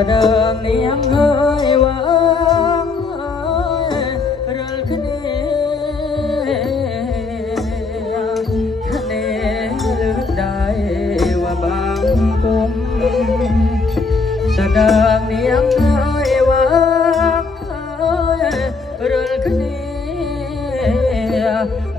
จะเดินเลี้ยงเฮ้ยวางเรื่อขึ้นเคะเนเลือกได้ว่าบางกลุ่มจะเดินเลี้ยงเฮ้ยวางเรื่อขึ้น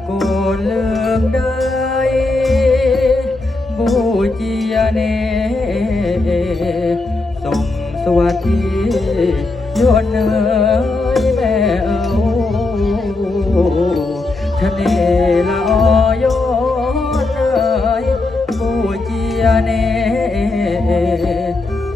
กูเลือกได้บูชียเน่ วัสดีโยนเนยแม่เอ้ทะเลละอโยนเนยผู้เจียเน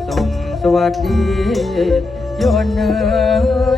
ส่งสวัสดีโยนเน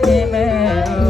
ยแม่เอ้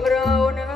ำเรานะ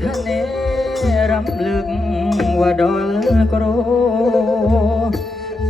ท่านเนรำลึกว่าดอลกรู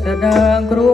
แสดงกรู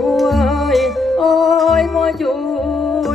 ยอ้อยมอจุ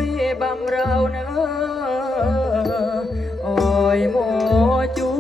ยบำเรานะอ้อยมอจุ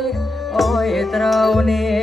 ยอ้อยเตราเนี่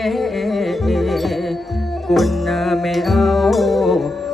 គុណណាមេអោ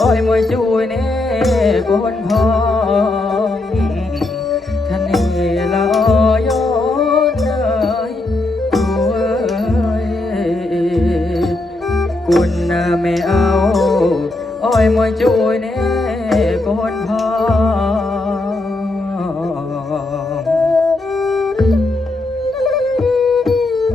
អើយមួយជួយនេះកូនផង Oh.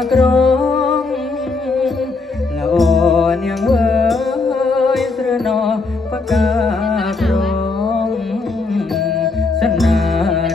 ากรงละอ่อนยังเว้ยเสนอปากกาพร้องสนา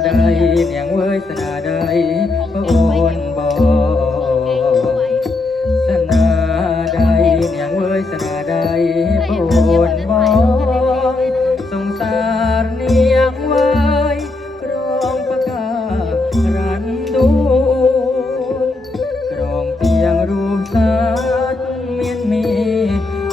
ใดยังเว้ยสนาใด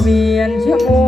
เวียนชะมู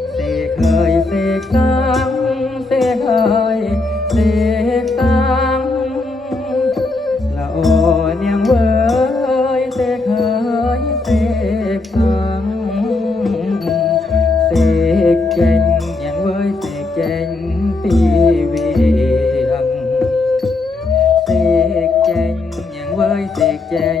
ចេញ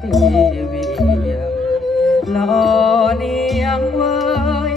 ពីវាលោនាងវើយ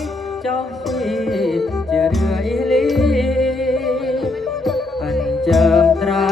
ចោះទីជារឿយលីអញ្ជើញត្រា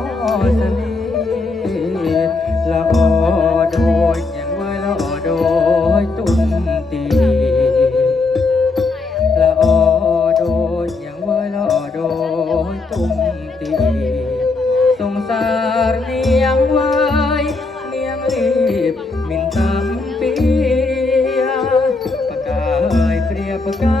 ปากา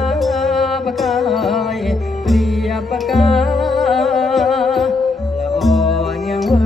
ปากายเปรียบปากกาละอ่อนยงเว้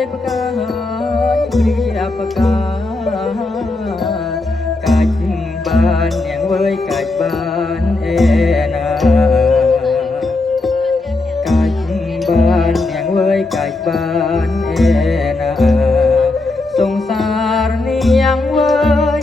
ยปากาเปรียบปากกากาดบานยงเว้ยกาดบานเอ็นากาดบานยังเว้ยกาดบานเอ็นาสงสารนี่ยังเว้ย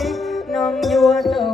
น้องยัวเจ้า